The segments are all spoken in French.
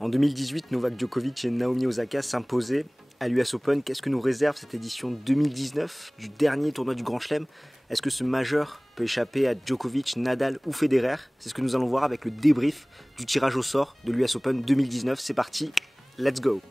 En 2018, Novak Djokovic et Naomi Osaka s'imposaient à l'US Open. Qu'est-ce que nous réserve cette édition 2019 du dernier tournoi du Grand Chelem? Est-ce que ce majeur peut échapper à Djokovic, Nadal ou Federer? C'est ce que nous allons voir avec le débrief du tirage au sort de l'US Open 2019. C'est parti, let's go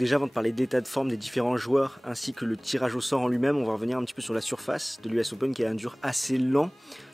Déjà avant de parler d'état de forme des différents joueurs ainsi que le tirage au sort en lui-même, on va revenir un petit peu sur la surface de l'US Open qui est un dur assez lent,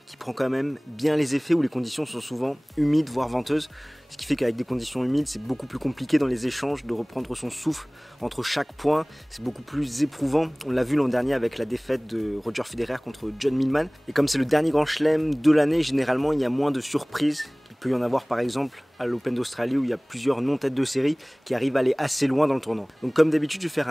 qui prend quand même bien les effets où les conditions sont souvent humides voire venteuses. Ce qui fait qu'avec des conditions humides, c'est beaucoup plus compliqué dans les échanges de reprendre son souffle entre chaque point. C'est beaucoup plus éprouvant. On l'a vu l'an dernier avec la défaite de Roger Federer contre John Millman. Et comme c'est le dernier grand chelem de l'année, généralement il y a moins de surprises il peut y en avoir par exemple à l'Open d'Australie où il y a plusieurs non-têtes de série qui arrivent à aller assez loin dans le tournoi. Donc comme d'habitude, je vais faire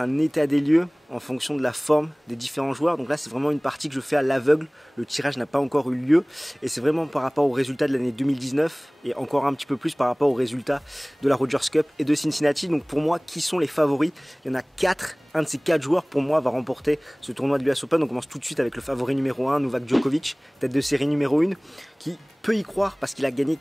un état des lieux en fonction de la forme des différents joueurs. Donc là, c'est vraiment une partie que je fais à l'aveugle. Le tirage n'a pas encore eu lieu et c'est vraiment par rapport aux résultats de l'année 2019 et encore un petit peu plus par rapport aux résultats de la Rogers Cup et de Cincinnati. Donc pour moi, qui sont les favoris? Il y en a quatre. Un de ces quatre joueurs pour moi va remporter ce tournoi de l'US Open. On commence tout de suite avec le favori numéro 1, Novak Djokovic, tête de série numéro 1, qui peut y croire parce qu'il a gagné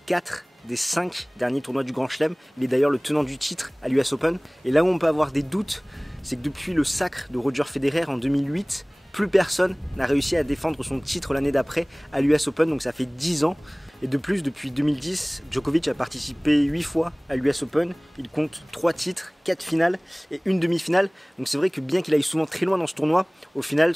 4 des 5 derniers tournois du Grand Chelem. Il est d'ailleurs le tenant du titre à l'US Open. Et là où on peut avoir des doutes, c'est que depuis le sacre de Roger Federer en 2008, plus personne n'a réussi à défendre son titre l'année d'après à l'US Open, donc ça fait 10 ans. Et de plus, depuis 2010, Djokovic a participé 8 fois à l'US Open. Il compte 3 titres, 4 finales et une demi-finale. Donc c'est vrai que bien qu'il aille souvent très loin dans ce tournoi, au final,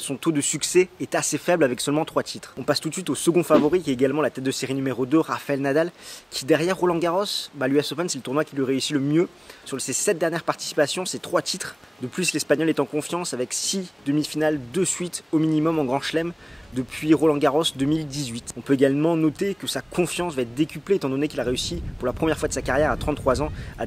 son taux de succès est assez faible avec seulement 3 titres. On passe tout de suite au second favori, qui est également la tête de série numéro 2, Rafael Nadal, qui derrière Roland Garros, bah, l'US Open, c'est le tournoi qui lui réussit le mieux. Sur ses 7 dernières participations, c'est 3 titres. De plus, l'Espagnol est en confiance avec 6 demi-finales de suite au minimum en Grand Chelem depuis Roland Garros 2018. On peut également noter que sa confiance va être décuplée étant donné qu'il a réussi pour la première fois de sa carrière à 33 ans à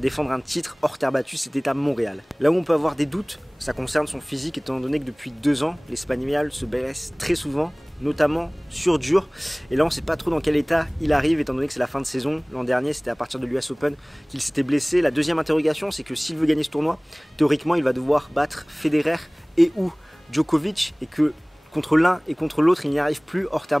défendre un titre hors terre battue, c'était à Montréal. Là où on peut avoir des doutes, ça concerne son physique étant donné que depuis deux ans, l'Espagnol se blesse très souvent notamment sur dur. Et là, on ne sait pas trop dans quel état il arrive, étant donné que c'est la fin de saison. L'an dernier, c'était à partir de l'US Open qu'il s'était blessé. La deuxième interrogation, c'est que s'il veut gagner ce tournoi, théoriquement, il va devoir battre Federer et ou Djokovic, et que contre l'un et contre l'autre, il n'y arrive plus hors terre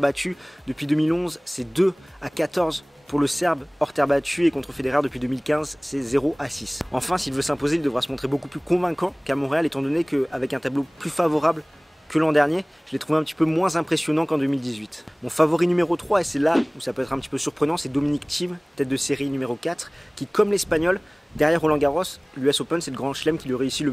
battue. Depuis 2011, c'est 2 à 14 pour le Serbe hors terre battue et contre Federer depuis 2015, c'est 0 à 6. Enfin, s'il veut s'imposer, il devra se montrer beaucoup plus convaincant qu'à Montréal, étant donné qu'avec un tableau plus favorable que l'an dernier, je l'ai trouvé un petit peu moins impressionnant qu'en 2018. Mon favori numéro 3, et c'est là où ça peut être un petit peu surprenant, c'est Dominique Thiem, tête de série numéro 4, qui, comme l'Espagnol, derrière Roland Garros, l'US Open, c'est le grand chelem qui lui réussit le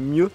mieux.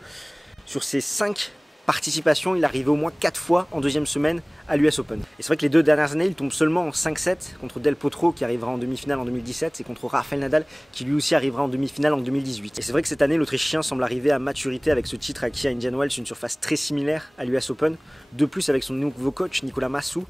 Sur ses 5 participation, il arrive au moins 4 fois en deuxième semaine à l'US Open. Et c'est vrai que les deux dernières années, il tombe seulement en 5-7 contre Del Potro qui arrivera en demi-finale en 2017 et contre Rafael Nadal qui lui aussi arrivera en demi-finale en 2018. Et c'est vrai que cette année, l'Autrichien semble arriver à maturité avec ce titre acquis à Indian Wells, une surface très similaire à l'US Open. De plus, avec son nouveau coach Nicolas Massou,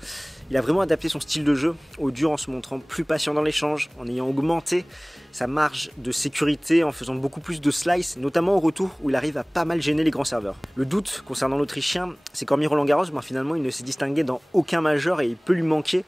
il a vraiment adapté son style de jeu au dur en se montrant plus patient dans l'échange, en ayant augmenté sa marge de sécurité en faisant beaucoup plus de slice, notamment au retour où il arrive à pas mal gêner les grands serveurs. Le doute concernant l'Autrichien, c'est qu'en Roland Garros, ben, finalement, il ne s'est distingué dans aucun majeur et il peut lui manquer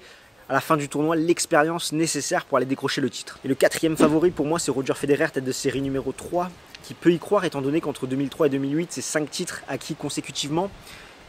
à la fin du tournoi l'expérience nécessaire pour aller décrocher le titre. Et le quatrième favori pour moi c'est Roger Federer, tête de série numéro 3, qui peut y croire étant donné qu'entre 2003 et 2008 c'est 5 titres acquis consécutivement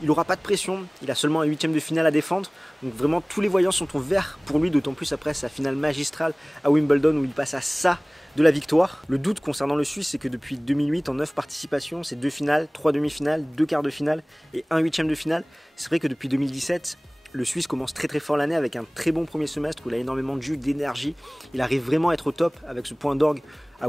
il n'aura pas de pression, il a seulement un huitième de finale à défendre, donc vraiment tous les voyants sont au vert pour lui, d'autant plus après sa finale magistrale à Wimbledon où il passe à ça de la victoire. Le doute concernant le Suisse, c'est que depuis 2008, en 9 participations, c'est deux finales, trois demi-finales, deux quarts de finale et un huitième de finale. C'est vrai que depuis 2017, le Suisse commence très très fort l'année avec un très bon premier semestre où il a énormément de jus, d'énergie. Il arrive vraiment à être au top avec ce point d'orgue à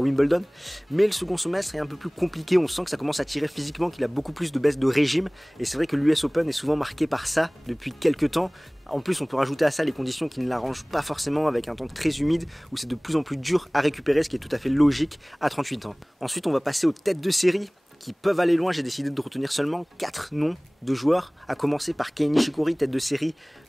Wimbledon. Mais le second semestre est un peu plus compliqué. On sent que ça commence à tirer physiquement, qu'il a beaucoup plus de baisse de régime. Et c'est vrai que l'US Open est souvent marqué par ça depuis quelques temps. En plus, on peut rajouter à ça les conditions qui ne l'arrangent pas forcément avec un temps très humide où c'est de plus en plus dur à récupérer, ce qui est tout à fait logique à 38 ans. Ensuite, on va passer aux têtes de série qui peuvent aller loin, j'ai décidé de retenir seulement 4 noms de joueurs, à commencer par Kei Nishikori, tête de série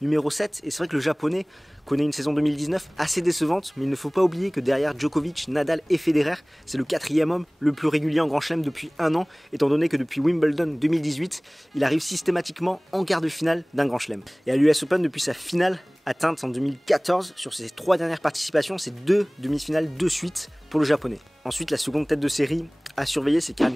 numéro 7. Et c'est vrai que le japonais connaît une saison 2019 assez décevante, mais il ne faut pas oublier que derrière Djokovic, Nadal et Federer, c'est le quatrième homme le plus régulier en Grand Chelem depuis un an, étant donné que depuis Wimbledon 2018, il arrive systématiquement en quart de finale d'un Grand Chelem. Et à l'US Open, depuis sa finale atteinte en 2014, sur ses trois dernières participations, c'est deux demi-finales de suite pour le japonais. Ensuite, la seconde tête de série à surveiller, c'est Karen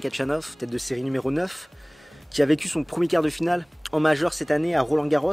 Kachanov, tête de série numéro 9, qui a vécu son premier quart de finale en majeur cette année à Roland Garros.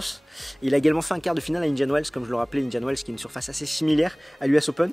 Il a également fait un quart de finale à Indian Wells, comme je le rappelais, Indian Wells qui est une surface assez similaire à l'US Open.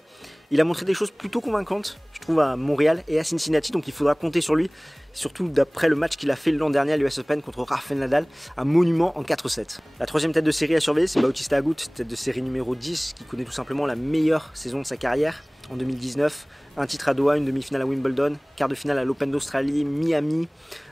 Il a montré des choses plutôt convaincantes, je trouve, à Montréal et à Cincinnati, donc il faudra compter sur lui, surtout d'après le match qu'il a fait l'an dernier à l'US Open contre Rafael Nadal, un monument en 4-7. La troisième tête de série à surveiller, c'est Bautista Agut, tête de série numéro 10, qui connaît tout simplement la meilleure saison de sa carrière en 2019. Un titre à Doha, une demi-finale à Wimbledon, quart de finale à l'Open d'Australie, Miami,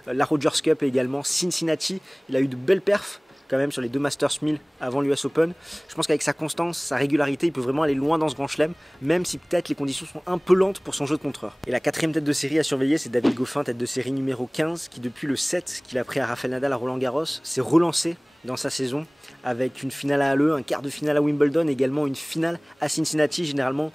euh, la Rogers Cup et également Cincinnati. Il a eu de belles perfs quand même sur les deux Masters 1000 avant l'US Open. Je pense qu'avec sa constance, sa régularité, il peut vraiment aller loin dans ce grand chelem, même si peut-être les conditions sont un peu lentes pour son jeu de contreur. Et la quatrième tête de série à surveiller, c'est David Goffin, tête de série numéro 15, qui depuis le 7 qu'il a pris à Rafael Nadal à Roland Garros, s'est relancé dans sa saison avec une finale à Halle, un quart de finale à Wimbledon, également une finale à Cincinnati. Généralement,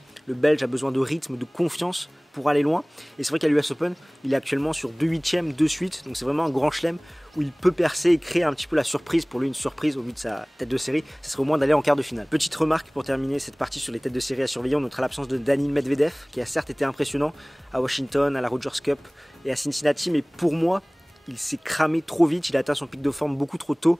le Belge a besoin de rythme, de confiance pour aller loin. Et c'est vrai qu'à l'US Open, il est actuellement sur 2 huitièmes de suite. Donc c'est vraiment un grand chelem où il peut percer et créer un petit peu la surprise. Pour lui, une surprise au vu de sa tête de série, ce serait au moins d'aller en quart de finale. Petite remarque pour terminer cette partie sur les têtes de série à surveiller. On notera l'absence de Danil Medvedev, qui a certes été impressionnant à Washington, à la Rogers Cup et à Cincinnati. Mais pour moi, il s'est cramé trop vite, il a atteint son pic de forme beaucoup trop tôt.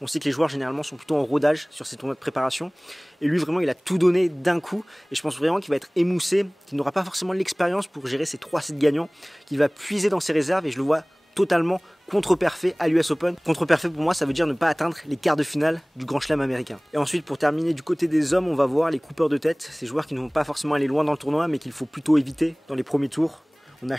On sait que les joueurs généralement sont plutôt en rodage sur ces tournois de préparation. Et lui vraiment il a tout donné d'un coup. Et je pense vraiment qu'il va être émoussé, qu'il n'aura pas forcément l'expérience pour gérer ces 3 sets gagnants, qu'il va puiser dans ses réserves et je le vois totalement contre-perfait à l'US Open. Contre-perfait pour moi ça veut dire ne pas atteindre les quarts de finale du Grand Chelem américain. Et ensuite pour terminer du côté des hommes on va voir les coupeurs de tête, ces joueurs qui ne vont pas forcément aller loin dans le tournoi mais qu'il faut plutôt éviter dans les premiers tours. On a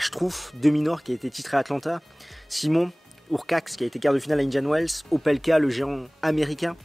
Schtroumpf, demi-nord qui a été titré à Atlanta. Simon, Urcax qui a été quart de finale à Indian Wells, Opelka le géant américain,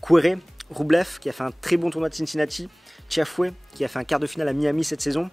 Kouere, Rublev qui a fait un très bon tournoi de Cincinnati, Tiafoué qui a fait un quart de finale à Miami cette saison,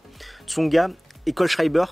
Tsonga et Schreiber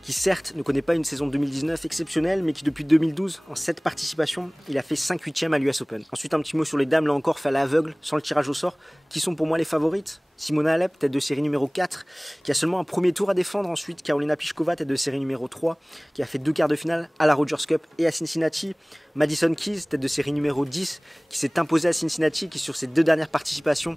qui certes ne connaît pas une saison 2019 exceptionnelle, mais qui depuis 2012, en 7 participations, il a fait 5 huitièmes à l'US Open. Ensuite, un petit mot sur les dames, là encore, fait à l'aveugle, sans le tirage au sort, qui sont pour moi les favorites? Simona Alep, tête de série numéro 4, qui a seulement un premier tour à défendre. Ensuite, Carolina Pliskova, tête de série numéro 3, qui a fait deux quarts de finale à la Rogers Cup et à Cincinnati. Madison Keys, tête de série numéro 10, qui s'est imposé à Cincinnati, qui sur ses deux dernières participations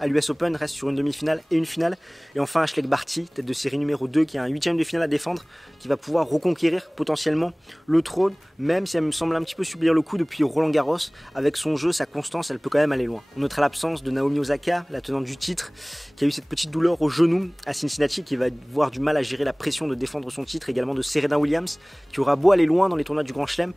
à l'US Open reste sur une demi-finale et une finale. Et enfin, Ashley Barty, tête de série numéro 2, qui a un huitième de finale à défendre, qui va pouvoir reconquérir potentiellement le trône, même si elle me semble un petit peu subir le coup depuis Roland Garros. Avec son jeu, sa constance, elle peut quand même aller loin. On notera l'absence de Naomi Osaka, la tenante du titre, qui a eu cette petite douleur au genou à Cincinnati, qui va avoir du mal à gérer la pression de défendre son titre, également de Serena Williams, qui aura beau aller loin dans les tournois du Grand Chelem,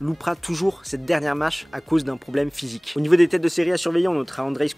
loupera toujours cette dernière match à cause d'un problème physique. Au niveau des têtes de série à surveiller, on notera Andrei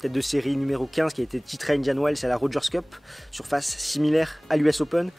tête de série numéro 15, qui a été titré à Indian Wells à la Rogers Cup, surface similaire à l'US Open.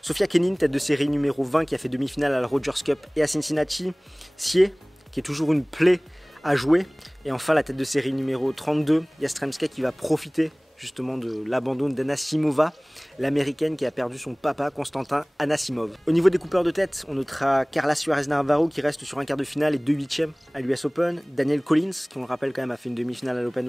Sophia Kenin, tête de série numéro 20, qui a fait demi-finale à la Rogers Cup et à Cincinnati. Sie, qui est toujours une plaie à jouer. Et enfin, la tête de série numéro 32, Yastremska, qui va profiter justement de l'abandon d'Anasimova, l'américaine qui a perdu son papa Constantin Anasimov. Au niveau des coupeurs de tête, on notera Carla Suarez Navarro qui reste sur un quart de finale et deux huitièmes à l'US Open, Daniel Collins qui on le rappelle quand même a fait une demi-finale à l'Open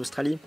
Australie,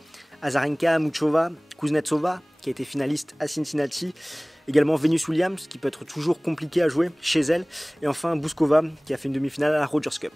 Azarenka, Muchova, Kuznetsova qui a été finaliste à Cincinnati, également Venus Williams qui peut être toujours compliqué à jouer chez elle, et enfin Bouskova qui a fait une demi-finale à la Rogers Cup.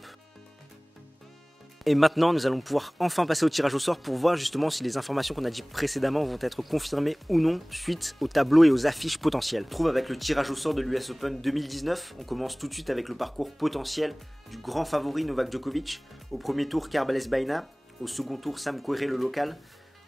Et maintenant, nous allons pouvoir enfin passer au tirage au sort pour voir justement si les informations qu'on a dit précédemment vont être confirmées ou non suite au tableau et aux affiches potentielles. On trouve avec le tirage au sort de l'US Open 2019. On commence tout de suite avec le parcours potentiel du grand favori Novak Djokovic. Au premier tour, Carbales Baina. Au second tour, Sam Querrey, le local.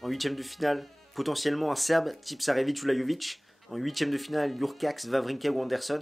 En huitième de finale, potentiellement un Serbe, Tipsarevic ou Lajovic. En huitième de finale, Jurkax, Vavrinka ou Anderson.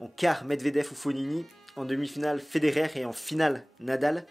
En quart, Medvedev ou Fonini. En demi-finale, Federer et en finale, Nadal.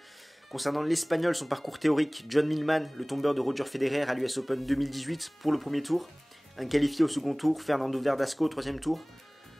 Concernant l'Espagnol, son parcours théorique, John Millman, le tombeur de Roger Federer à l'US Open 2018 pour le premier tour. Un qualifié au second tour, Fernando Verdasco au troisième tour.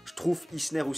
Struff, Isner ou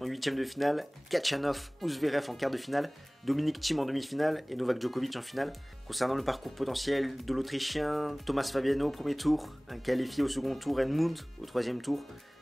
en huitième de finale. Kachanov ou Zverev en quart de finale. Dominique Thiem en demi-finale et Novak Djokovic en finale. Concernant le parcours potentiel de l'Autrichien, Thomas Fabiano au premier tour, un qualifié au second tour, Edmund au troisième tour,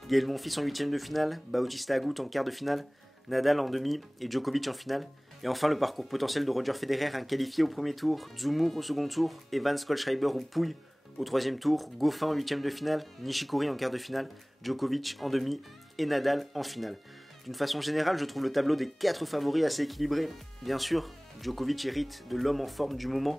Gaël Monfils en huitième de finale, Bautista Agut en quart de finale, Nadal en demi et Djokovic en finale. Et enfin, le parcours potentiel de Roger Federer, un qualifié au premier tour, Zumur au second tour, Evans, Kolschreiber ou Pouille au troisième tour, Goffin en huitième de finale, Nishikori en quart de finale, Djokovic en demi et Nadal en finale. D'une façon générale, je trouve le tableau des quatre favoris assez équilibré. Bien sûr, Djokovic hérite de l'homme en forme du moment,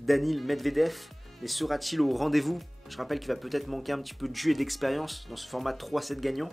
Danil Medvedev, mais sera-t-il au rendez-vous? Je rappelle qu'il va peut-être manquer un petit peu de jeu et d'expérience dans ce format 3-7 gagnant.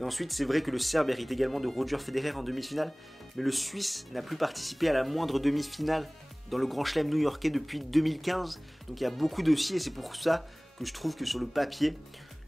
Et ensuite, c'est vrai que le Serbe hérite également de Roger Federer en demi-finale, mais le Suisse n'a plus participé à la moindre demi-finale dans le Grand Chelem new-yorkais depuis 2015. Donc il y a beaucoup de si et c'est pour ça que je trouve que sur le papier,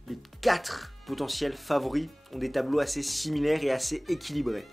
les quatre potentiels favoris ont des tableaux assez similaires et assez équilibrés.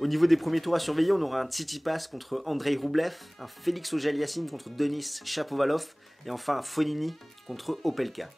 Au niveau des premiers tours à surveiller, on aura un Tsitsipas contre Andrei Rublev, un Félix Auger-Aliassime contre Denis Shapovalov et enfin un Fonini contre Opelka.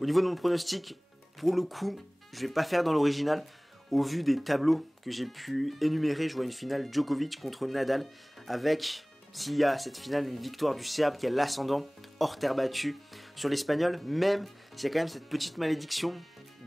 Au niveau de mon pronostic, pour le coup, je vais pas faire dans l'original. Au vu des tableaux que j'ai pu énumérer, je vois une finale Djokovic contre Nadal avec, s'il y a cette finale, une victoire du Serbe qui a l'ascendant hors terre battue sur l'Espagnol, même s'il y a quand même cette petite malédiction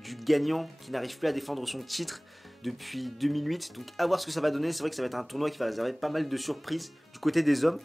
du gagnant qui n'arrive plus à défendre son titre depuis 2008. Donc à voir ce que ça va donner. C'est vrai que ça va être un tournoi qui va réserver pas mal de surprises du côté des hommes.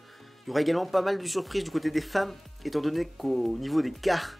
Il y aura également pas mal de surprises du côté des femmes, étant donné qu'au niveau des quarts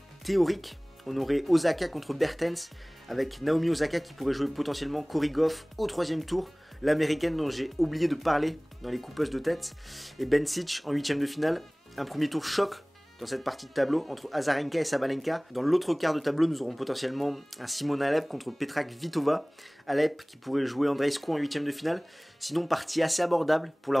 théoriques, on aurait Osaka contre Bertens, avec Naomi Osaka qui pourrait jouer potentiellement Korigov au troisième tour, l'américaine dont j'ai oublié de parler dans les coupeuses de tête, et Ben Sitch en huitième de finale. Un premier tour choc dans cette partie de tableau entre Azarenka et Sabalenka. Dans l'autre quart de tableau, nous aurons potentiellement un Simon Alep contre Petra Kvitova. Alep qui pourrait jouer Andreescu en huitième de finale. Sinon, partie assez abordable pour la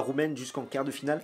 Roumaine jusqu'en quart de finale.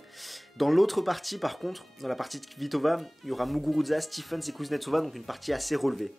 Dans l'autre partie, par contre, dans la partie de Kvitova, il y aura Muguruza, Stephens et Kuznetsova, donc une partie assez relevée.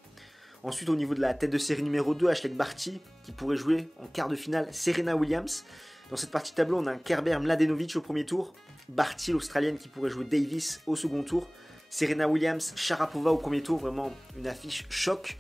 Ensuite, au niveau de la tête de série numéro 2, Ashley Barty, qui pourrait jouer en quart de finale Serena Williams. Dans cette partie de tableau, on a un Kerber Mladenovic au premier tour, Barty, l'Australienne, qui pourrait jouer Davis au second tour, Serena Williams, Sharapova au premier tour, vraiment une affiche choc.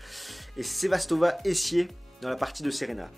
Et Sevastova Essier dans la partie de Serena.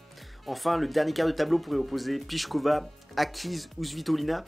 Enfin, le dernier quart de tableau pourrait opposer Pichkova, Akiz ou Svitolina.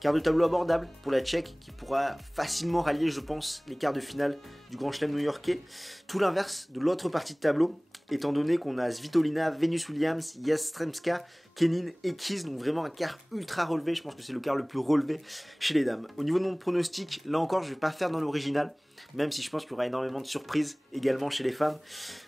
Quart de tableau abordable pour la Tchèque qui pourra facilement rallier, je pense, les quarts de finale du Grand Chelem new-yorkais. Tout l'inverse de l'autre partie de tableau, étant donné qu'on a Svitolina, Venus Williams, Jastremska, Kenin et Kiz, donc vraiment un quart ultra relevé. Je pense que c'est le quart le plus relevé chez les dames. Au niveau de mon pronostic, là encore, je ne vais pas faire dans l'original, même si je pense qu'il y aura énormément de surprises également chez les femmes.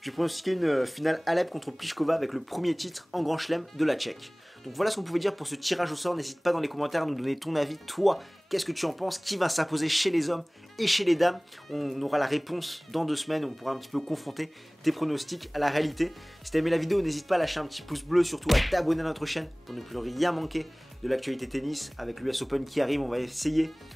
Je vais pronostiquer une finale Alep contre Pliskova avec le premier titre en Grand Chelem de la Tchèque. Donc voilà ce qu'on pouvait dire pour ce tirage au sort. N'hésite pas dans les commentaires à nous donner ton avis. Toi, qu'est-ce que tu en penses? Qui va s'imposer chez les hommes et chez les dames? On aura la réponse dans deux semaines. On pourra un petit peu confronter tes pronostics à la réalité. Si t'as aimé la vidéo, n'hésite pas à lâcher un petit pouce bleu, surtout à t'abonner à notre chaîne pour ne plus rien manquer de l'actualité tennis avec l'US Open qui arrive. On va essayer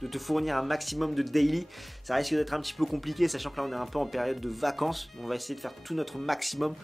de te fournir un maximum de daily. Ça risque d'être un petit peu compliqué, sachant que là on est un peu en période de vacances. On va essayer de faire tout notre maximum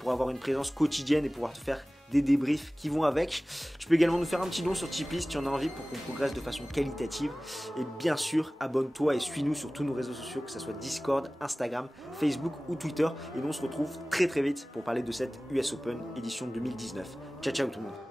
pour avoir une présence quotidienne et pouvoir te faire des débriefs qui vont avec. Tu peux également nous faire un petit don sur Tipeee si tu en as envie pour qu'on progresse de façon qualitative. Et bien sûr, abonne-toi et suis-nous sur tous nos réseaux sociaux, que ce soit Discord, Instagram, Facebook ou Twitter. Et nous on se retrouve très très vite pour parler de cette US Open édition 2019. Ciao ciao tout le monde